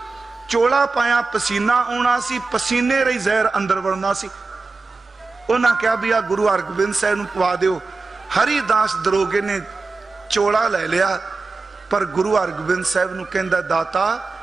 ਚੋਲਾ ਪਾਇਆ, ਪਸੀਨਾ ਆਉਣਾ ਸੀ, ਪਸੀਨੇ ਰਹੀ ਜ਼ਹਿਰ ਅੰਦਰ ਵੜਨਾ ਸੀ। ਉਹਨਾਂ ਕਿਹਾ ਵੀ ਆ ਗੁਰੂ ਹਰਗੋਬਿੰਦ ਸਾਹਿਬ ਨੂੰ ਪਵਾ ਦਿਓ। ਹਰੀਦਾਸ ਦਰੋਗੇ ਨੇ ਚੋਲਾ ਲੈ ਲਿਆ, ਪਰ ਗੁਰੂ ਹਰਗੋਬਿੰਦ ਸਾਹਿਬ ਨੂੰ ਕਹਿੰਦਾ, ਦਾਤਾ,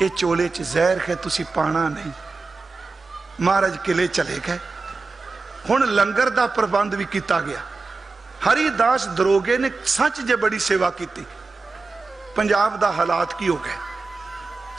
ਇਹ ਚੋਲੇ 'ਚ ਜ਼ਹਿਰ ਹੈ, ਤੁਸੀਂ ਪਾਣਾ ਨਹੀਂ। ਮਹਾਰਾਜ ਕਿਲੇ ਚਲੇ ਗਏ। ਹੁਣ ਲੰਗਰ ਦਾ ਪ੍ਰਬੰਧ ਵੀ ਕੀਤਾ ਗਿਆ। ਹਰੀਦਾਸ ਦਰੋਗੇ ਨੇ ਸੱਚ ਜੇ ਬੜੀ ਸੇਵਾ ਕੀਤੀ। ਪੰਜਾਬ ਦਾ ਹਾਲਾਤ ਕੀ ਹੋ ਗਿਆ?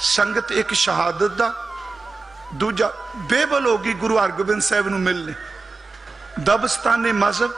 ਸੰਗਤ ਇੱਕ ਸ਼ਹਾਦਤ ਦਾ, ਦੂਜਾ ਬੇਬਲ ਹੋ ਗਈ ਗੁਰੂ ਹਰਗੋਬਿੰਦ ਸਾਹਿਬ ਨੂੰ ਮਿਲਨੇ। ਦਬਸਤਾਨੇ ਮਜ਼ਹਬ,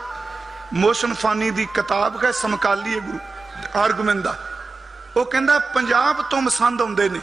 ਮੋਸ਼ਨ ਫਾਨੀ ਦੀ ਕਿਤਾਬ ਹੈ ਸਮਕਾਲੀ ਗੁਰੂ ਹਰਗੋਬਿੰਦ ਦਾ। ਉਹ ਕਹਿੰਦਾ, ਪੰਜਾਬ ਤੋਂ ਮਸੰਦ ਆਉਂਦੇ ਨੇ,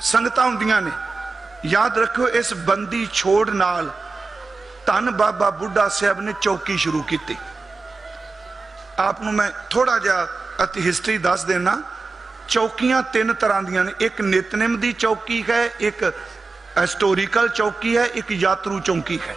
ਸੰਗਤਾਂ ਹੁੰਦੀਆਂ ਨੇ। ਯਾਦ ਰੱਖੋ ਇਸ ਬੰਦੀ ਛੋੜ ਨਾਲ ਧੰਨ ਬਾਬਾ ਬੁੱਢਾ ਸਾਹਿਬ ਨੇ ਚੌਕੀ ਸ਼ੁਰੂ ਕੀਤੀ। ਆਪ ਨੂੰ ਮੈਂ ਥੋੜਾ ਜਿਹਾ ਅਤੀ ਹਿਸਟਰੀ ਦੱਸ ਦੇਣਾ। ਚੌਕੀਆਂ ਤਿੰਨ ਤਰ੍ਹਾਂ ਦੀਆਂ ਨੇ। ਇੱਕ ਨਿਤਨੇਮ ਦੀ ਚੌਕੀ ਹੈ, ਇੱਕ ਹਿਸਟੋਰੀਕਲ ਚੌਕੀ ਹੈ, ਇੱਕ ਯਾਤਰੂ ਚੌਕੀ ਹੈ।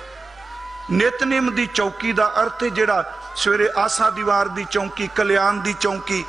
ਨਿਤਨੇਮ ਦੀ ਚੌਕੀ ਦਾ ਅਰਥ ਹੈ ਜਿਹੜਾ ਸਵੇਰੇ ਆਸਾ ਦੀਵਾਰ ਦੀ ਚੌਕੀ, ਕਲਿਆਣ ਦੀ ਚੌਕੀ,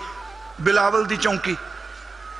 ਬਿਲਾਵਲ ਦੀ ਚੌਕੀ,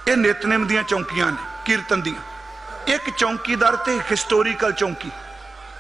ਇਹ ਨਿਤਨੇਮ ਦੀਆਂ ਚੌਕੀਆਂ ਨੇ, ਕੀਰਤਨ ਦੀਆਂ। ਇੱਕ ਚੌਕੀ ਦਾ ਅਰਥ ਹਿਸਟੋਰੀਕਲ ਚੌਕੀ।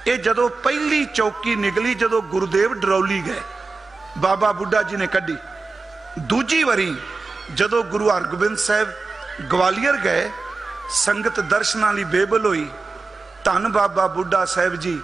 ਇਹ ਜਦੋਂ ਪਹਿਲੀ ਚੌਕੀ ਨਿਕਲੀ, ਜਦੋਂ ਗੁਰਦੇਵ ਡਰੌਲੀ ਗਏ, ਬਾਬਾ ਬੁੱਢਾ ਜੀ ਨੇ ਕੱਢੀ। ਦੂਜੀ ਵਾਰੀ ਜਦੋਂ ਗੁਰੂ ਹਰਗੋਬਿੰਦ ਸਾਹਿਬ ਗਵਾਲੀਅਰ ਗਏ, ਸੰਗਤ ਦਰਸ਼ਨਾਂ ਲਈ ਬੇਬਲ ਹੋਈ। ਧੰਨ ਬਾਬਾ ਬੁੱਢਾ ਸਾਹਿਬ ਜੀ।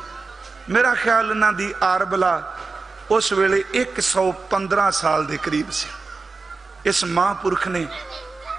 ਮੇਰਾ ਖਿਆਲ ਇਹਨਾਂ ਦੀ ਆਰਬਲਾ ਉਸ ਵੇਲੇ 115 ਸਾਲ ਦੇ ਕਰੀਬ ਸੀ। ਇਸ ਮਹਾਂਪੁਰਖ ਨੇ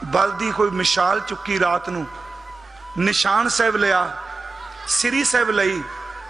ਬਲਦੀ ਕੋਈ ਮਿਸਾਲ ਚੁੱਕੀ ਰਾਤ ਨੂੰ ਨਿਸ਼ਾਨ ਸਾਹਿਬ ਲਿਆ, ਸ੍ਰੀ ਸਾਹਿਬ ਲਈ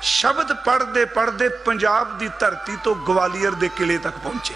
ਸ਼ਬਦ ਪੜ੍ਹਦੇ ਪੜ੍ਹਦੇ ਪੰਜਾਬ ਦੀ ਧਰਤੀ ਤੋਂ ਗਵਾਲੀਅਰ ਦੇ ਕਿਲੇ ਤੱਕ ਪਹੁੰਚੇ।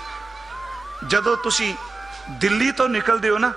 ਜਦੋਂ ਤੁਸੀਂ ਦਿੱਲੀ ਤੋਂ ਨਿਕਲਦੇ ਹੋ ਨਾ,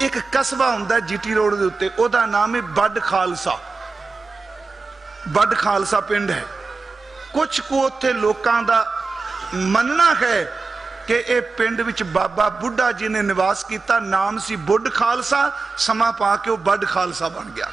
ਇੱਕ ਕਸਬਾ ਹੁੰਦਾ ਜੀਟੀ ਰੋਡ ਦੇ ਉੱਤੇ, ਉਹਦਾ ਨਾਮ ਹੈ ਬੱਡ ਖਾਲਸਾ। ਬੱਡ ਖਾਲਸਾ ਪਿੰਡ ਹੈ। ਕੁਝ ਕੁ ਉੱਥੇ ਲੋਕਾਂ ਦਾ ਮੰਨਣਾ ਹੈ ਕਿ ਇਹ ਪਿੰਡ ਵਿੱਚ ਬਾਬਾ ਬੁੱਢਾ ਜੀ ਨੇ ਨਿਵਾਸ ਕੀਤਾ, ਨਾਮ ਸੀ ਬੁੱਢ ਖਾਲਸਾ, ਸਮਾਂ ਪਾ ਕੇ ਉਹ ਬੱਡ ਖਾਲਸਾ ਬਣ ਗਿਆ।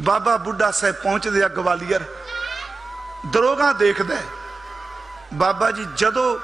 ਬਾਬਾ ਬੁੱਢਾ ਸਾਹਿਬ ਪਹੁੰਚਦੇ ਆ ਗਵਾਲੀਅਰ। ਦਰੋਗਾ ਦੇਖਦਾ ਬਾਬਾ ਜੀ ਜਦੋਂ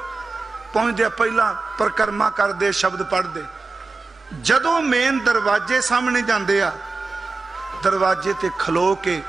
ਪਹੁੰਚਦੇ ਪਹਿਲਾਂ ਪ੍ਰਕਰਮਾ ਕਰਦੇ, ਸ਼ਬਦ ਪੜ੍ਹਦੇ। ਜਦੋਂ ਮੇਨ ਦਰਵਾਜ਼ੇ ਸਾਹਮਣੇ ਜਾਂਦੇ ਆ, ਦਰਵਾਜ਼ੇ ਤੇ ਖਲੋ ਕੇ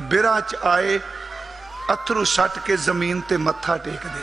ਬਿਰਾ ਚ ਆਏ, ਅਥਰੂ ਸੱਟ ਕੇ ਜ਼ਮੀਨ ਤੇ ਮੱਥਾ ਟੇਕਦੇ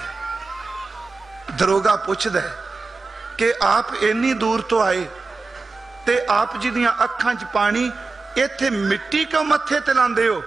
ਦਰੋਗਾ ਪੁੱਛਦਾ ਕਿ ਆਪ ਇੰਨੀ ਦੂਰ ਤੋਂ ਆਏ ਤੇ ਆਪ ਜੀ ਦੀਆਂ ਅੱਖਾਂ 'ਚ ਪਾਣੀ ਇੱਥੇ ਮਿੱਟੀ ਕਿਉਂ ਮੱਥੇ ਤੇ ਲਾਉਂਦੇ ਹੋ?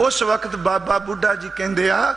ਉਸ ਵਕਤ ਬਾਬਾ ਬੁੱਢਾ ਜੀ ਕਹਿੰਦੇ ਆ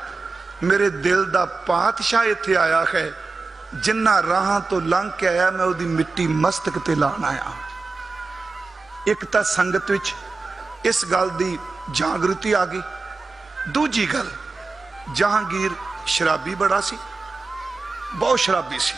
ਮੇਰੇ ਦਿਲ ਦਾ ਪਾਤਸ਼ਾਹ ਇੱਥੇ ਆਇਆ ਹੈ। ਜਿੰਨਾ ਰਾਹਾਂ ਤੋਂ ਲੰਘ ਕੇ ਆਇਆ, ਮੈਂ ਉਹਦੀ ਮਿੱਟੀ ਮਸਤਕ ਤੇ ਲਾਣ ਆਇਆ। ਇੱਕ ਤਾਂ ਸੰਗਤ ਵਿੱਚ ਇਸ ਗੱਲ ਦੀ ਜਾਗਰੂਕਤੀ ਆ ਗਈ। ਦੂਜੀ ਗੱਲ, ਜਹਾਂਗੀਰ ਸ਼ਰਾਬੀ ਬੜਾ ਸੀ। ਬਹੁਤ ਸ਼ਰਾਬੀ ਸੀ।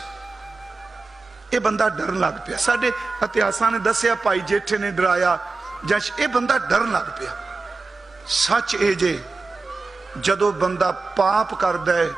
ਇਹ ਬੰਦਾ ਡਰਨ ਲੱਗ ਪਿਆ। ਸਾਡੇ ਇਤਿਹਾਸਾਂ ਨੇ ਦੱਸਿਆ, ਭਾਈ ਜੇਠੇ ਨੇ ਡਰਾਇਆ ਜਾਂ ਇਹ ਬੰਦਾ ਡਰਨ ਲੱਗ ਪਿਆ। ਸੱਚ ਇਹ ਜੇ ਜਦੋਂ ਬੰਦਾ ਪਾਪ ਕਰਦਾ ਹੈ,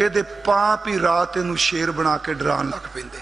ਇਹਦੇ ਪਾਪ ਹੀ ਰਾਤ ਇਹਨੂੰ ਸ਼ੇਰ ਬਣਾ ਕੇ ਡਰਾਉਣ ਲੱਗ ਪੈਂਦੇ।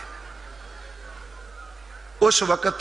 ਉਸ ਵਕਤ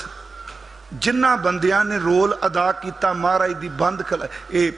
ਜਿਨ੍ਹਾਂ ਬੰਦਿਆਂ ਨੇ ਰੋਲ ਅਦਾ ਕੀਤਾ ਮਹਾਰਾਜ ਦੀ ਬੰਦ ਖਲਾ- ਇਹ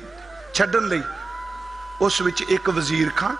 ਛੱਡਣ ਲਈ, ਉਸ ਵਿੱਚ ਇੱਕ ਵਜ਼ੀਰ ਖਾਨ,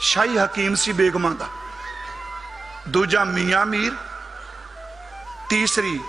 ਸ਼ਾਹੀ ਹਕੀਮ ਸੀ ਬੇਗਮਾਂ ਦਾ। ਦੂਜਾ ਮੀਆਂ ਮੀਰ, ਤੀਸਰੀ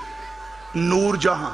ਨੂਰ ਜਹਾਂ।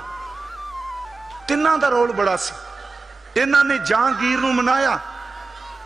ਤਿੰਨਾਂ ਦਾ ਰੋਲ ਬੜਾ ਸੀ। ਇਹਨਾਂ ਨੇ ਜਹਾਂਗੀਰ ਨੂੰ ਮਨਾਇਆ।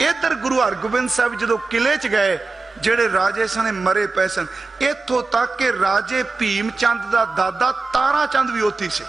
ਇਧਰ ਗੁਰੂ ਹਰਗੋਬਿੰਦ ਸਾਹਿਬ ਜਦੋਂ ਕਿਲੇ 'ਚ ਗਏ, ਜਿਹੜੇ ਰਾਜੇ ਸਨੇ ਮਰੇ ਪਏ ਸਨ। ਇੱਥੋਂ ਤੱਕ ਕਿ ਰਾਜੇ ਭੀਮ ਚੰਦ ਦਾ ਦਾਦਾ ਤਾਰਾ ਚੰਦ ਵੀ ਉੱਥੇ ਸੀ।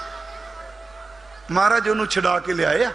ਮਹਾਰਾਜ ਉਹਨੂੰ ਛਡਾ ਕੇ ਲਿਆਏ ਆ।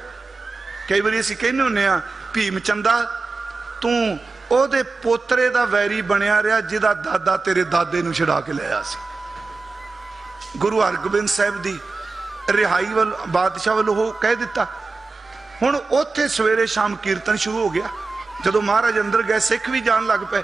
ਕਈ ਵਾਰੀ ਅਸੀਂ ਕਹਿੰਦੇ ਹੁੰਨੇ ਆ ਭੀਮ ਚੰਦਾ ਤੂੰ ਉਹਦੇ ਪੋਤਰੇ ਦਾ ਵੈਰੀ ਬਣਿਆ ਰਿਹਾ, ਜਿਹਦਾ ਦਾਦਾ ਤੇਰੇ ਦਾਦੇ ਨੂੰ ਛਡਾ ਕੇ ਲਿਆਇਆ ਸੀ। ਗੁਰੂ ਹਰਗੋਬਿੰਦ ਸਾਹਿਬ ਦੀ ਰਿਹਾਈ ਵੱਲ, ਬਾਦਸ਼ਾਹ ਵੱਲੋਂ ਉਹ ਕਹਿ ਦਿੱਤਾ ਹੁਣ ਉੱਥੇ ਸਵੇਰੇ ਸ਼ਾਮ ਕੀਰਤਨ ਸ਼ੁਰੂ ਹੋ ਗਿਆ। ਜਦੋਂ ਮਹਾਰਾਜ ਅੰਦਰ ਗਏ, ਸਿੱਖ ਵੀ ਜਾਣ ਲੱਗ ਪਏ।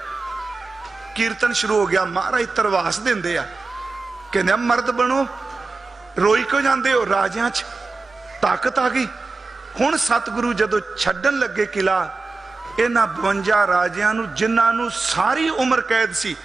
ਕੀਰਤਨ ਸ਼ੁਰੂ ਹੋ ਗਿਆ। ਮਹਾਰਾਜ ਤਰਵਾਸ ਦਿੰਦੇ ਆ। ਕਹਿੰਦੇ ਮਰਦ ਬਣੋ, ਰੋਈ ਕਿਉਂ ਜਾਂਦੇ ਹੋ? ਰਾਜਿਆਂ 'ਚ ਤਾਕਤ ਆ ਗਈ। ਹੁਣ ਸਤਿਗੁਰੂ ਜਦੋਂ ਛੱਡਣ ਲੱਗੇ ਕਿਲਾ, ਇਹਨਾਂ 52 ਰਾਜਿਆਂ ਨੂੰ, ਜਿਨ੍ਹਾਂ ਨੂੰ ਸਾਰੀ ਉਮਰ ਕੈਦ ਸੀ,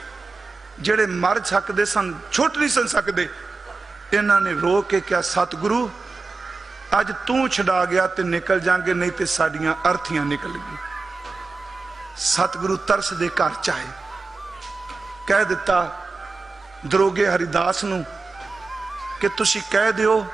ਜਿਹੜੇ ਮਰ ਸਕਦੇ ਸਨ, ਛੁੱਟ ਨਹੀਂ ਸਨ ਸਕਦੇ, ਇਹਨਾਂ ਨੇ ਰੋ ਕੇ ਕਿਹਾ, ਸਤਿਗੁਰੂ ਅੱਜ ਤੂੰ ਛਡਾ ਗਿਆ ਤੇ ਨਿਕਲ ਜਾਾਂਗੇ, ਨਹੀਂ ਤੇ ਸਾਡੀਆਂ ਅਰਥੀਆਂ ਨਿਕਲ ਗਈ ਸਤਿਗੁਰੂ ਤਰਸ ਦੇ ਘਰ ਚ ਆਏ। ਕਹਿ ਦਿੱਤਾ, ਦਰੋਗੇ ਹਰੀਦਾਸ ਨੂੰ ਕਿ ਤੁਸੀਂ ਕਹਿ ਦਿਓ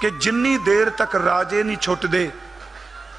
ਕਿ ਜਿੰਨੀ ਦੇਰ ਤੱਕ ਰਾਜੇ ਨਹੀਂ ਛੁੱਟਦੇ,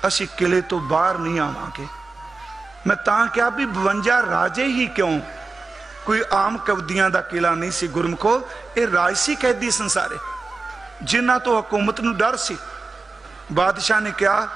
ਅਸੀਂ ਕਿਲੇ ਤੋਂ ਬਾਹਰ ਨਹੀਂ ਆਵਾਂਗੇ। ਮੈਂ ਤਾਂ ਕਿਹਾ ਵੀ 52 ਰਾਜੇ ਹੀ ਕਿਉਂ? ਕੋਈ ਆਮ ਕਵਦੀਆਂ ਦਾ ਕਿਲਾ ਨਹੀਂ ਸੀ ਗੁਰਮਖੋ, ਇਹ ਰਾਜਸੀ ਕੈਦੀ ਸੰਸਾਰੇ। ਜਿਨ੍ਹਾਂ ਤੋਂ ਹਕੂਮਤ ਨੂੰ ਡਰ ਸੀ। ਬਾਦਸ਼ਾਹ ਨੇ ਕਿਹਾ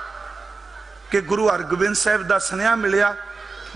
ਕਿ ਗੁਰੂ ਹਰਗੋਬਿੰਦ ਸਾਹਿਬ ਦਾ ਸੁਨੇਹਾ ਮਿਲਿਆ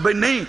ਬਈ ਨਹੀਂ,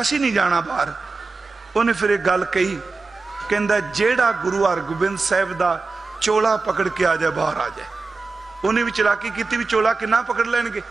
ਅਸੀਂ ਨਹੀਂ ਜਾਣਾ ਬਾਹਰ। ਉਹਨੇ ਫਿਰ ਇਹ ਗੱਲ ਕਹੀ, ਕਹਿੰਦਾ ਜਿਹੜਾ ਗੁਰੂ ਹਰਗੋਬਿੰਦ ਸਾਹਿਬ ਦਾ ਚੋਲਾ ਪਕੜ ਕੇ ਆ ਜਾਏ, ਬਾਹਰ ਆ ਜਾਏ। ਉਹਨੇ ਵੀ ਚਲਾਕੀ ਕੀਤੀ ਵੀ ਚੋਲਾ ਕਿੰਨਾ ਪਕੜ ਲੈਣਗੇ।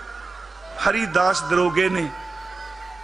ਹਰੀਦਾਸ ਦਰੋਗੇ ਨੇ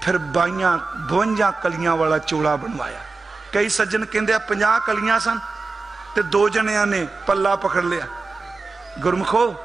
ਫਿਰ ਬਾਈਆਂ 52 ਕਲੀਆਂ ਵਾਲਾ ਚੋਲਾ ਬਣਵਾਇਆ। ਕਈ ਸੱਜਣ ਕਹਿੰਦੇ ਆ 50 ਕਲੀਆਂ ਸਨ। ਤੇ ਦੋ ਜਣਿਆਂ ਨੇ ਪੱਲਾ ਪਕੜ ਲਿਆ। ਗੁਰਮਖੋ,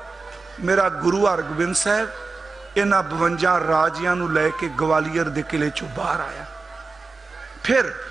ਮੇਰਾ ਗੁਰੂ ਹਰਗੋਬਿੰਦ ਸਾਹਿਬ ਇਹਨਾਂ 52 ਰਾਜਿਆਂ ਨੂੰ ਲੈ ਕੇ ਗਵਾਲੀਅਰ ਦੇ ਕਿਲੇ ਚੋਂ ਬਾਹਰ ਆਇਆ। ਫਿਰ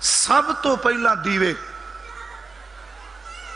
ਸਭ ਤੋਂ ਪਹਿਲਾਂ ਦੀਵੇ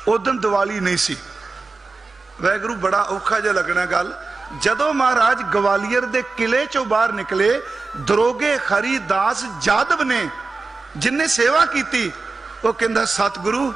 ਉਦੋਂ ਦੀਵਾਲੀ ਨਹੀਂ ਸੀ। ਵੈਗਰੂ ਬੜਾ ਔਖਾ ਜਿਹਾ ਲੱਗਣਾ ਗੱਲ। ਜਦੋਂ ਮਹਾਰਾਜ ਗਵਾਲੀਅਰ ਦੇ ਕਿਲੇ ਚੋਂ ਬਾਹਰ ਨਿਕਲੇ, ਦਰੋਗੇ ਖਰੀਦਾਸ ਜਾਦਵ ਨੇ ਜਿਨਨੇ ਸੇਵਾ ਕੀਤੀ ਉਹ ਕਹਿੰਦਾ, ਸਤਿਗੁਰੂ,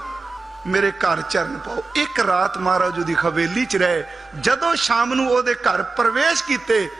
ਮੇਰੇ ਘਰ ਚਰਨ ਪਾਓ। ਇੱਕ ਰਾਤ ਮਹਾਰਾਜ ਉਹਦੀ ਹਵੇਲੀ 'ਚ ਰਹੇ। ਜਦੋਂ ਸ਼ਾਮ ਨੂੰ ਉਹਦੇ ਘਰ ਪ੍ਰਵੇਸ਼ ਕੀਤੇ,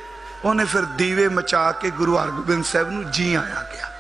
ਉਹਨੇ ਫਿਰ ਦੀਵੇ ਮਚਾ ਕੇ ਗੁਰੂ ਹਰਗੋਬਿੰਦ ਸਾਹਿਬ ਨੂੰ ਜੀ ਆਇਆ ਗਿਆ।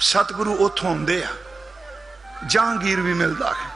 ਸਤਿਗੁਰੂ ਉੱਥੋਂ ਆਉਂਦੇ ਆ। ਜਹਾਂਗੀਰ ਵੀ ਮਿਲਦਾ ਹੈ।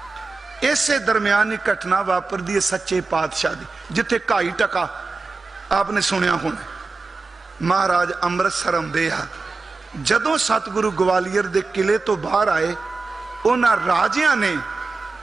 ਇਸੇ ਦਰਮਿਆਨ ਹੀ ਘਟਨਾ ਵਾਪਰਦੀ ਹੈ ਸੱਚੇ ਪਾਤਸ਼ਾਹ ਦੀ, ਜਿੱਥੇ ਕਾਈ ਟਕਾ। ਆਪਨੇ ਸੁਣਿਆ ਹੋਣਾ, ਮਹਾਰਾਜ ਅੰਮ੍ਰਿਤਸਰ ਆਉਂਦੇ ਆ। ਜਦੋਂ ਸਤਿਗੁਰੂ ਗਵਾਲੀਅਰ ਦੇ ਕਿਲੇ ਤੋਂ ਬਾਹਰ ਆਏ ਉਹਨਾਂ ਰਾਜਿਆਂ ਨੇ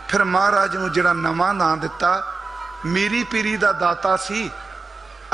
ਫਿਰ ਮਹਾਰਾਜ ਨੂੰ ਜਿਹੜਾ ਨਵਾਂ ਨਾਂ ਦਿੱਤਾ, ਮੀਰੀ ਪੀਰੀ ਦਾ ਦਾਤਾ ਸੀ,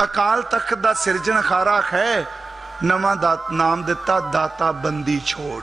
ਅਕਾਲ ਤਖਤ ਦਾ ਸਿਰਜਣਹਾਰਾ ਹੈ ਨਵਾਂ ਦਾ ਨਾਮ ਦਿੱਤਾ ਦਾਤਾ ਬੰਦੀ ਛੋੜ।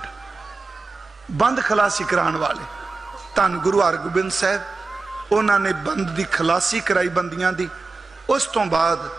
ਬੰਦ ਖਲਾਸੀ ਕਰਾਉਣ ਵਾਲੇ, ਧੰਨ ਗੁਰੂ ਹਰਗੋਬਿੰਦ ਸਾਹਿਬ, ਉਹਨਾਂ ਨੇ ਬੰਦ ਦੀ ਖਲਾਸੀ ਕਰਾਈ ਬੰਦੀਆਂ ਦੀ। ਉਸ ਤੋਂ ਬਾਅਦ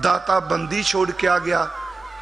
ਦਾਤਾ ਬੰਦੀ ਛੋੜ ਕੇ ਆ ਗਿਆ।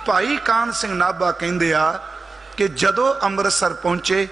ਭਾਈ ਕਾਨ ਸਿੰਘ ਨਾਭਾ ਕਹਿੰਦੇ ਆ ਕਿ ਜਦੋਂ ਅੰਮ੍ਰਿਤਸਰ ਪਹੁੰਚੇ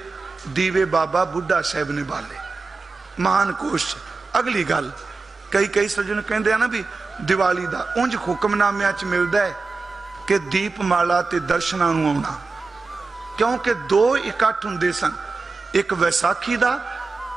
ਦੀਵੇ ਬਾਬਾ ਬੁੱਢਾ ਸਾਹਿਬ ਨੇ ਬਾਲੇ ਮਹਾਨ ਕੋਸ਼, ਅਗਲੀ ਗੱਲ। ਕਈ ਕਈ ਸੱਜਣ ਕਹਿੰਦੇ ਆ ਨਾ ਵੀ ਦੀਵਾਲੀ ਦਾ ਉਂਝ ਹੁਕਮਨਾਮਿਆਂ 'ਚ ਮਿਲਦਾ ਹੈ ਕਿ ਦੀਪਮਾਲਾ ਤੇ ਦਰਸ਼ਨਾਂ ਨੂੰ ਆਉਣਾ। ਕਿਉਂਕਿ ਦੋ ਇਕੱਠ ਹੁੰਦੇ ਸਨ, ਇੱਕ ਵਿਸਾਖੀ ਦਾ,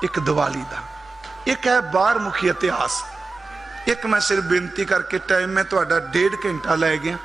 ਇੱਕ ਦੀਵਾਲੀ ਦਾ। ਇੱਕ ਹੈ ਬਾਹਰ ਮੁਖੀ ਇਤਿਹਾਸ। ਇੱਕ ਮੈਂ ਸਿਰਫ ਬੇਨਤੀ ਕਰਕੇ ਟਾਈਮ ਮੈਂ ਤੁਹਾਡਾ ਡੇਢ ਘੰਟਾ ਲੈ ਗਿਆ,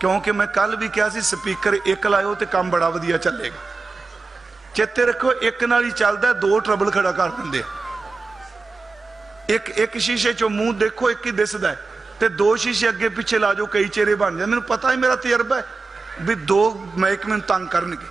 ਕਿਉਂਕਿ ਮੈਂ ਕੱਲ ਵੀ ਕਿਹਾ ਸੀ, ਸਪੀਕਰ ਇੱਕ ਲਾਇਓ ਤੇ ਕੰਮ ਬੜਾ ਵਧੀਆ ਚੱਲੇਗਾ। ਚੇਤੇ ਰੱਖੋ ਇੱਕ ਨਾਲ ਹੀ ਚੱਲਦਾ, ਦੋ ਟਰਬਲ ਖੜਾ ਕਰ ਦਿੰਦੇ ਆ। ਇੱਕ ਇੱਕ ਸ਼ੀਸ਼ੇ ਚੋਂ ਮੂੰਹ ਦੇਖੋ, ਇੱਕ ਹੀ ਦਿਸਦਾ ਤੇ ਦੋ ਸ਼ੀਸ਼ੇ ਅੱਗੇ ਪਿੱਛੇ ਲਾ ਜਾਓ, ਕਈ ਚਿਹਰੇ ਬਣ ਜਾਂਦੇ। ਮੈਨੂੰ ਪਤਾ ਹੀ ਮੇਰਾ ਤਜਰਬਾ ਹੈ ਵੀ ਦੋ ਮਹਿਕਮੇ ਨੂੰ ਤੰਗ ਕਰਨਗੇ।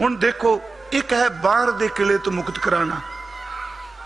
ਹੁਣ ਦੇਖੋ, ਇੱਕ ਹੈ ਬਾਹਰ ਦੇ ਕਿਲੇ ਤੋਂ ਮੁਕਤ ਕਰਾਣਾ,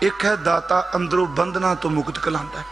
ਇੱਕ ਹੈ ਦਾਤਾ ਅੰਦਰੋਂ ਬੰਧਨਾਂ ਤੋਂ ਮੁਕਤ ਕਲਾਂਦਾ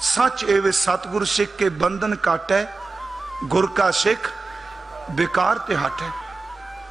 ਸੱਚ ਏਵੇਂ ਸਤਿਗੁਰ ਸਿੱਖ ਕੇ ਬੰਧਨ ਕਾਟੈ, ਗੁਰ ਕਾ ਸਿੱਖ ਬੇਕਾਰ ਤੇ ਹਟੈ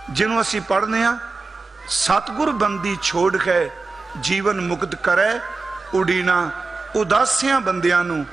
ਜਿਹਨੂੰ ਅਸੀਂ ਪੜ੍ਹਨੇ ਆ ਸਤਿਗੁਰ ਬੰਦੀ ਛੋੜ ਕੇ ਜੀਵਨ ਮੁਕਤ ਕਰੈ, ਉਡੀਨਾ ਉਦਾਸੀਆਂ ਬੰਦਿਆਂ ਨੂੰ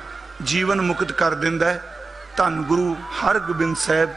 ਜੀਵਨ ਮੁਕਤ ਕਰ ਦਿੰਦਾ ਹੈ। ਧੰਨ ਗੁਰੂ ਹਰਗੋਬਿੰਦ ਸਾਹਿਬ,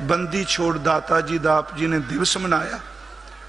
ਬੰਦੀ ਛੋੜ ਦਾਤਾ ਜੀ ਦਾ ਆਪ ਜੀ ਨੇ ਦਿਵਸ ਮਨਾਇਆ।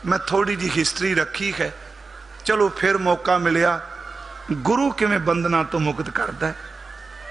ਮੈਂ ਥੋੜੀ ਜੀ ਹਿਸਟਰੀ ਰੱਖੀ ਹੈ। ਚਲੋ ਫਿਰ ਮੌਕਾ ਮਿਲਿਆ। ਗੁਰੂ ਕਿਵੇਂ ਬੰਧਨਾਂ ਤੋਂ ਮੁਕਤ ਕਰਦਾ ਹੈ?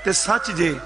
ਤੇ ਸੱਚ ਜੇ,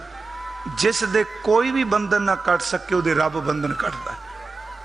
ਜਿਸ ਦੇ ਕੋਈ ਵੀ ਬੰਧਨ ਨਾ ਕੱਟ ਸਕੇ, ਉਹਦੇ ਰੱਬ ਬੰਧਨ ਕੱਟਦਾ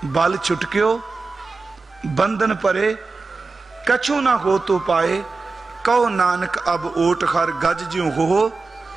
ਹੈ। ਬਲ ਛੁਟਕਿਓ ਬੰਧਨ ਪਰੇ ਕਛੂ ਨਾ ਹੋ ਤੋ ਪਾਏ ਕਹੋ ਨਾਨਕ ਅਬ ਓਟ ਹਰ ਗਜ ਜਿਉ ਹੋ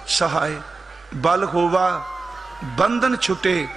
ਸਹਾਏ ਬਲ ਹੋਵਾ ਬੰਧਨ ਛੁਟੇ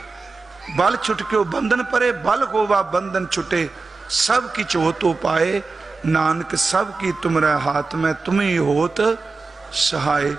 ਬਲ ਛੁਟਕਿਓ ਬੰਧਨ ਪਰੇ ਬਲ ਹੋਵਾ ਬੰਧਨ ਛੁਟੇ ਸਭ ਕੀ ਚੋ ਤੋ ਪਾਏ ਨਾਨਕ ਸਭ ਕੀ ਤੁਮਰਾ ਹਾਥ ਮੈਂ ਤੁਮੀ ਹੋਤ ਸਹਾਏ